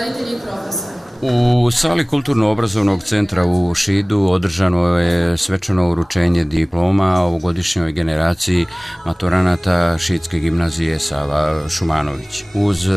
agora eu teria prova, sabe? U sali Kulturno-obrazovnog centra u Šidu održano je svečano uručenje diploma ovogodišnjoj generaciji maturanata Šidske gimnazije Sava Šumanović. Uz e,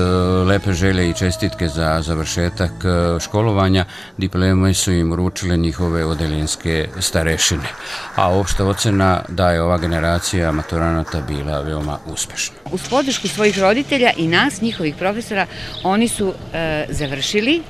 lepe želje i čestitke za završetak e, školovanja, diplome su im uručile njihove odelinske starešine, a opšta ocena da je ova generacija maturanata bila veoma uspešna. Uz podršku svojih roditelja i nas, njihovih profesora, oni su e, završili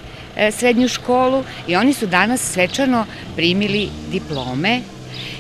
srednju školu i oni su danas svečano primili diplome.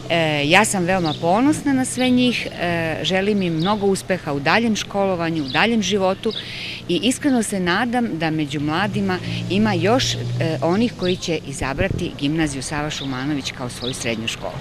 E, ja sam veoma ponosna na sve njih, e, želim im mnogo uspeha u daljem školovanju, u daljem životu i iskreno se nadam da među mladima ima još onih koji će izabrati gimnaziju Sava Šumanović kao svoju srednju školu.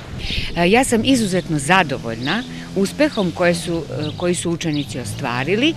Ja sam izuzetno zadovoljna uspehom koje su, koji su učenici ostvarili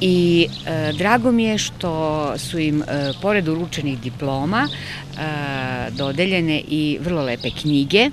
i e, drago mi je što su im e, pored uručenih diploma e, dodeljene i vrlo lepe knjige.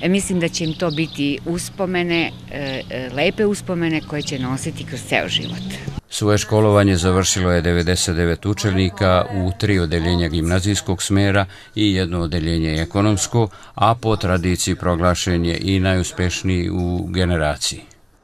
E, mislim da će im to biti uspomene, e, e lepe uspomene koje će nositi kroz ceo život. Svoje školovanje završilo je 99 učenika u tri odeljenja gimnazijskog smera i jedno odeljenje ekonomsko, a po tradiciji proglašen je i najuspešniji u generaciji.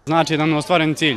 Znači jedan ostvaren cilj,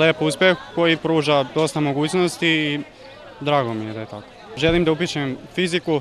lep uspeh koji pruža dosta mogućnosti i drago mi je da je tako. Želim da upišem fiziku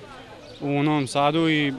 u Novom Sadu i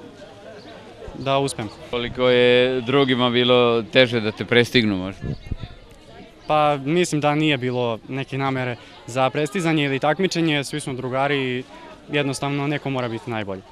da uspem. Koliko je drugima bilo teže da te prestignu možda? Pa mislim da nije bilo neke namere za prestizanje ili takmičenje, svi smo drugari i jednostavno neko mora biti najbolji.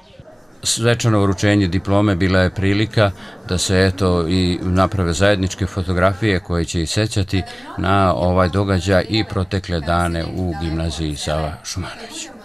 Svečano uručenje diplome bila je prilika da se eto i naprave zajedničke fotografije koje će i sećati na ovaj događaj i protekle dane u gimnaziji Sava Šumanovića.